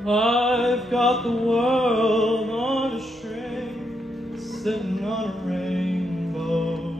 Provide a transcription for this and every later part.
I've got the world on a string, sitting on a rainbow.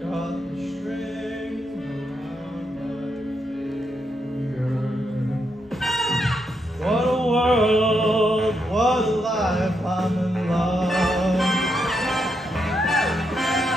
Got the string around my finger. What a world, what a life, I'm in love.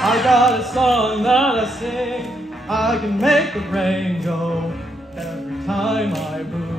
I got a song that I sing, I can make the rain go every time I move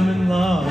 I'm in love?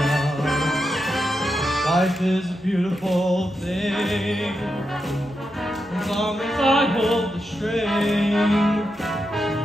Life is a beautiful thing. As long as I hold the string,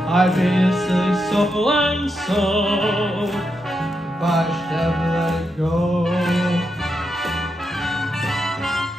I'd be a silly soul and so if I should ever let it go.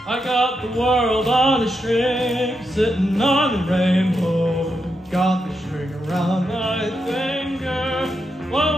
I got the world on a string, sitting on a rainbow. Got the string around my finger. What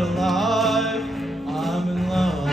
a a life, I'm in love.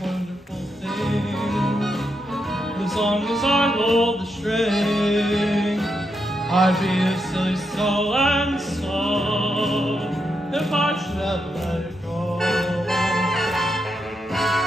Wonderful thing. As long as I hold the string, I'd be a silly soul and so if I should let it go.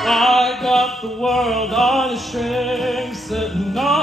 I got the world on a string, sitting on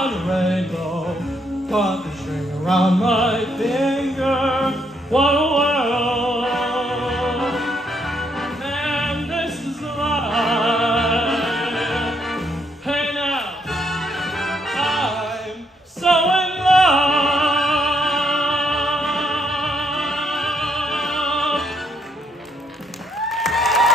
Got the string around my finger. What